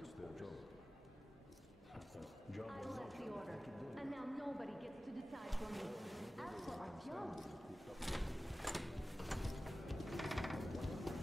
it's their job. Job I left the order, and now nobody gets to decide for me. As for Artyom,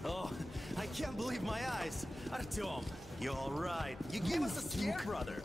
Oh, I can't believe my eyes. Artyom, you're all right? You gave us a scare, brother.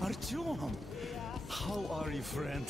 Artyom! How are you, friend?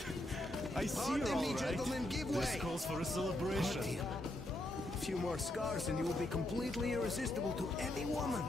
I see Pardon you're all me, right. gentlemen, give This way. calls for a celebration. Artyom. A few more scars and you will be completely irresistible to any woman.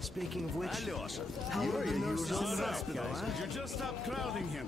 Speaking of which, Alyosha, how are the nurses in Shut the up, hospital, guys. huh? Would you just stop crowding him?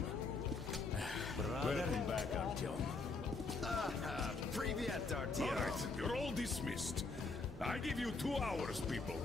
Welcome back, Artyom. Ah, Привет, Artyom. All right, you're all dismissed. I give you two hours, people.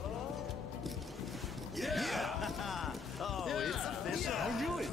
Oh, it's official. I knew it.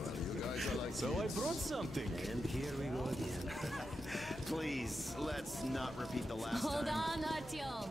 So I brought something. And here we go again. Please, let's not repeat the last Hold time. on, Artyom.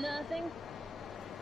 Nothing?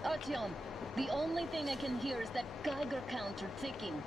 Artyom, the only thing I can hear is that Geiger counter ticking.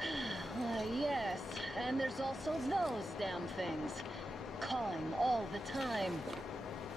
Ah, yes, and there's also those damn things. Calling all the time.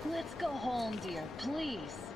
Let's go home, dear, please.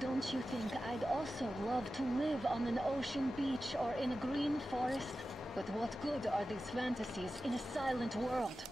Don't you think I'd also love to live on an ocean beach or in a green forest? But what good are these fantasies in a silent world?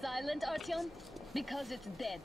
Silent, Artyom? Because it's dead.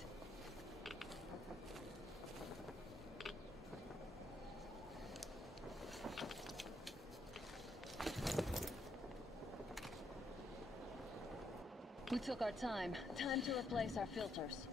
We took our time. Time to replace our filters.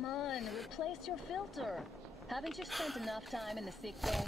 Come on, replace your filter. Haven't you spent enough time in the sick bay?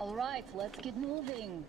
All right, let's get moving.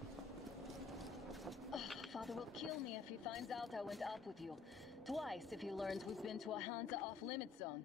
Ugh, Father will kill me if he finds out I went up with you. Twice if he learns we've been to a Hansa off-limit zone.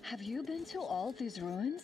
Have you been to all these ruins?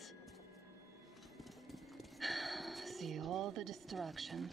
See all the destruction.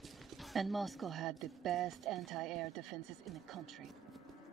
And Moscow had the best anti-air defenses in the country.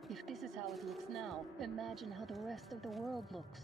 If this is how it looks now, imagine how the rest of the world looks.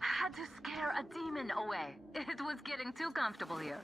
Had to scare a demon away. It was getting too comfortable here.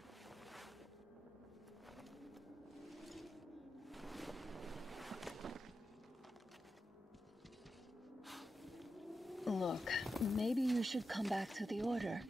Look, maybe you should come back to the Order.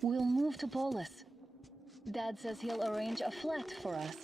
We'll move to Polis. Dad says he'll arrange a flat for us.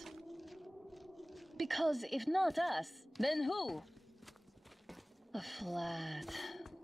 Because if not us, then who? A flat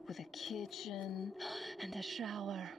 with a kitchen and a shower.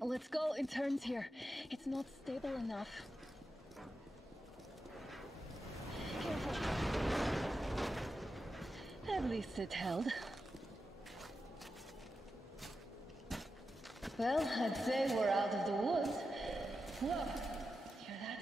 Let's go in turns here. It's not stable enough. Careful. At least it held. Well, I'd say we're out of the woods. Whoa! Hear that?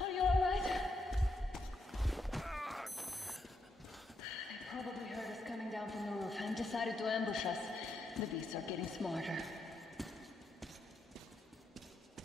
Are you alright? They probably heard us coming down from the roof and decided to ambush us. The beasts are getting smarter.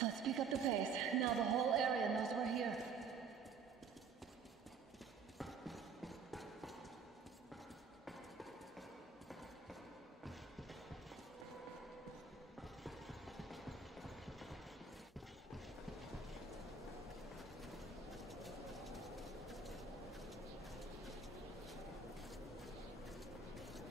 Let's pick up the pace. Now the whole area knows we're here.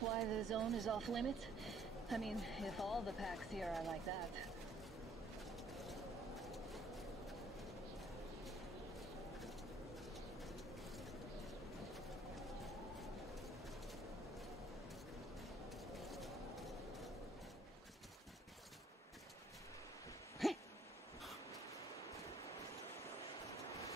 Why the zone is off limits? I mean, if all the packs here are like that.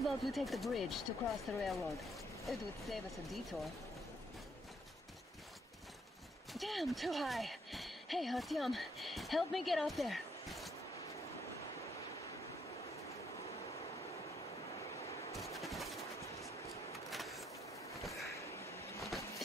About we take the bridge to cross the railroad? It would save us a detour. Damn, too high. Hey, Artyom, help me get up there.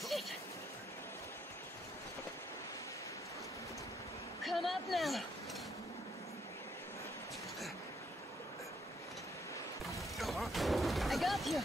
Shit! Come up now. I got you. Did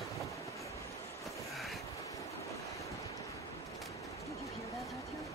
you hear that, Artyom?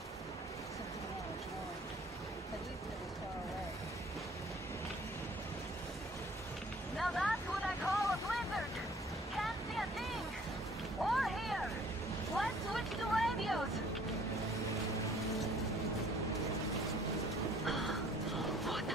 Something large roaring. At least it was far away. Now that's what I call a blizzard. Can't see a thing. Or hear. Let's switch to radios. what?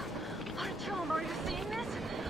Artyom, are you seeing this?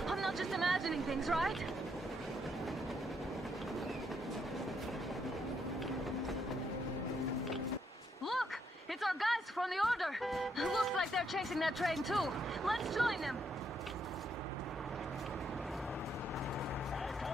I'm not just imagining things, right? Look! It's our guys from the Order! Looks like they're chasing that train too. Let's join them!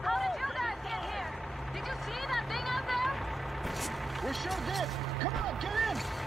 How did you guys get here? Did you see that thing out there? We sure did! Come on, get in!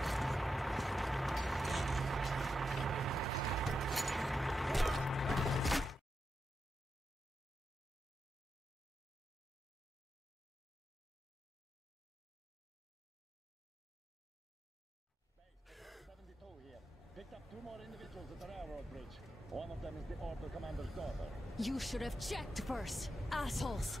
here. Picked up two more individuals at the railroad bridge. One of them is the Order Commander's daughter. You should have checked first, assholes.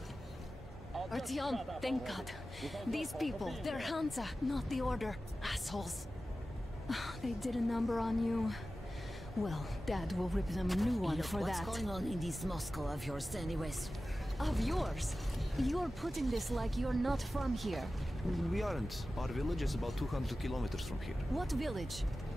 I'll Artyom, thank. God. These your fault for people, being they're here. Hansa, not the Order. Assholes. Ah, they did a number on you. Well, Dad will rip them a new one Look, for what's that. What's going on in this Moscow of yours anyways? Of yours. You're putting this like you're not from here. We aren't. Our village is about 200 kilometers from here. What village?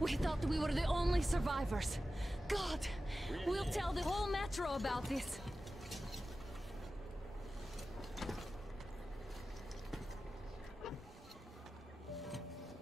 We thought we were the only survivors. God, we'll tell the whole metro about this.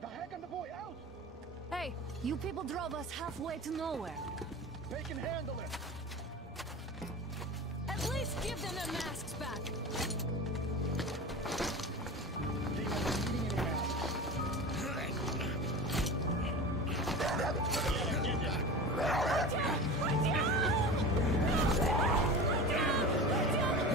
The heck and the boy out! Hey, you people drove us halfway to nowhere. They can handle it! At least give them their masks back.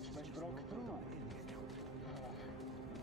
Watchmen broke through.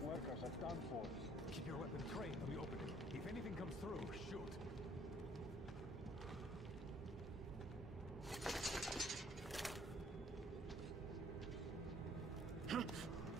Workers are done for. Keep your weapon trained on the opening. If anything comes through, shoot.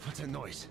What's a noise?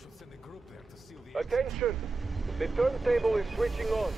Should send a group there to seal the Attention! The turntable is switching on.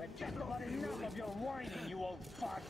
We've had enough of your whining, you old fuck!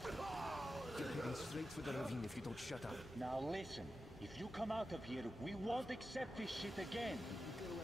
You're heading straight for the ravine if you don't shut up. Now listen, if you come out of here, we won't accept this shit again.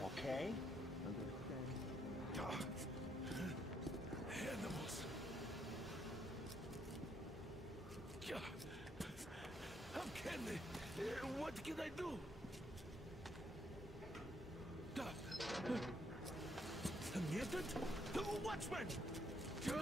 Okay? Animals. How can they? What can I do? Mutant? Watchman! Uh,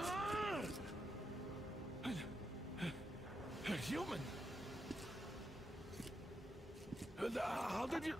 Human? Uh, How did you...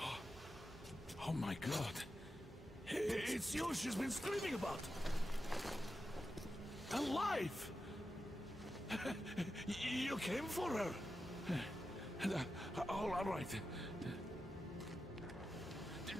Oh, oh my god. It's you she's been screaming about. Alive! you came for her. All right.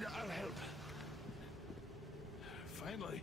I'll help. Finally,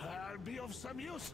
I'll be of some use.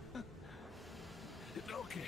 Okay,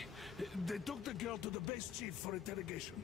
they took the girl to the base chief for interrogation.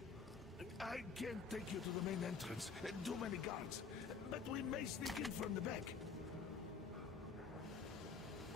I can't take you to the main entrance. Too many guards. But we may sneak in from the back.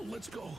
Let's go.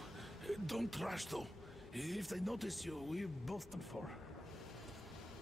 Don't rush, though. If they notice you, we're both done for.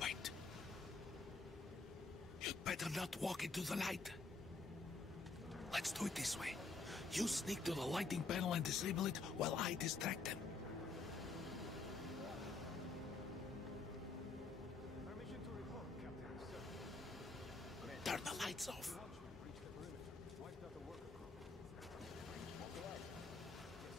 Wait. You'd better not walk into the light. Let's do it this way. You sneak to the lighting panel and disable it while I distract them.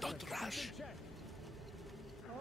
Don't rush. Oh,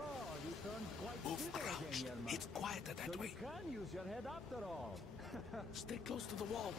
you turned quite Move bitter again, crouched. It's quieter that So way. you can use your head after all. Stay close to the wall.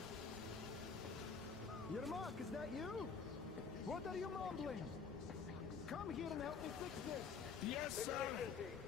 Yermak, is that you? What are you mumbling? Come here and help me fix this. Yes, sir.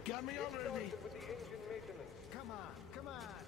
Got me already. With the engine maintenance. Come on, come on.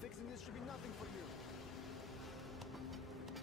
Fixing this should be nothing for you.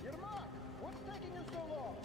Yermak, what's taking you so long?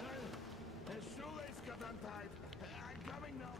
The shoelace got untied. I'm coming now.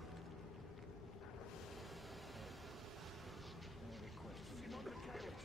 See on the carriage.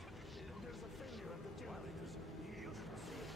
There's a failure at the generators. You should see it.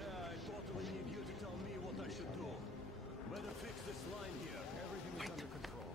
Yeah, I totally need you to tell me what I should do. Better fix this line here. Everything is under control.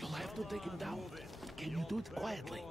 You'll have to take him down. Can you do it quietly?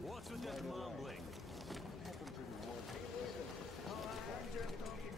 What's with that mumbling? I'm just talking to myself. I got a memory problem, you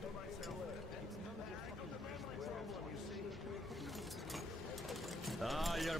Ah, you're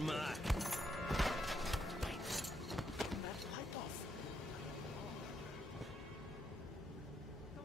light off.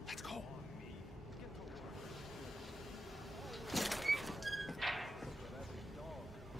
Let's go.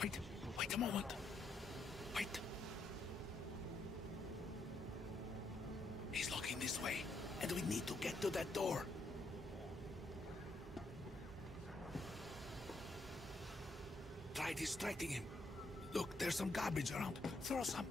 Wait, wait a moment. Wait. He's looking this way, and we need to get to that door. Try distracting him. Look, there's some garbage around. Throw some.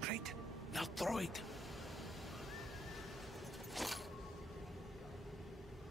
Great. Now throw it.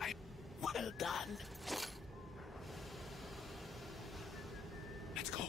I... Well done. Let's go.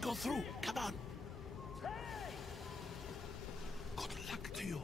Go through. Come on. Good luck to you.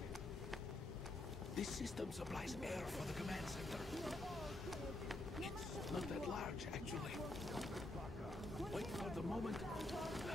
This system supplies air for the command center. It's not that large, actually. Wait for the moment.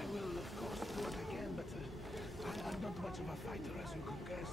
I will, of course, do it again, but uh, I, I'm not much of a fighter, as you could guess.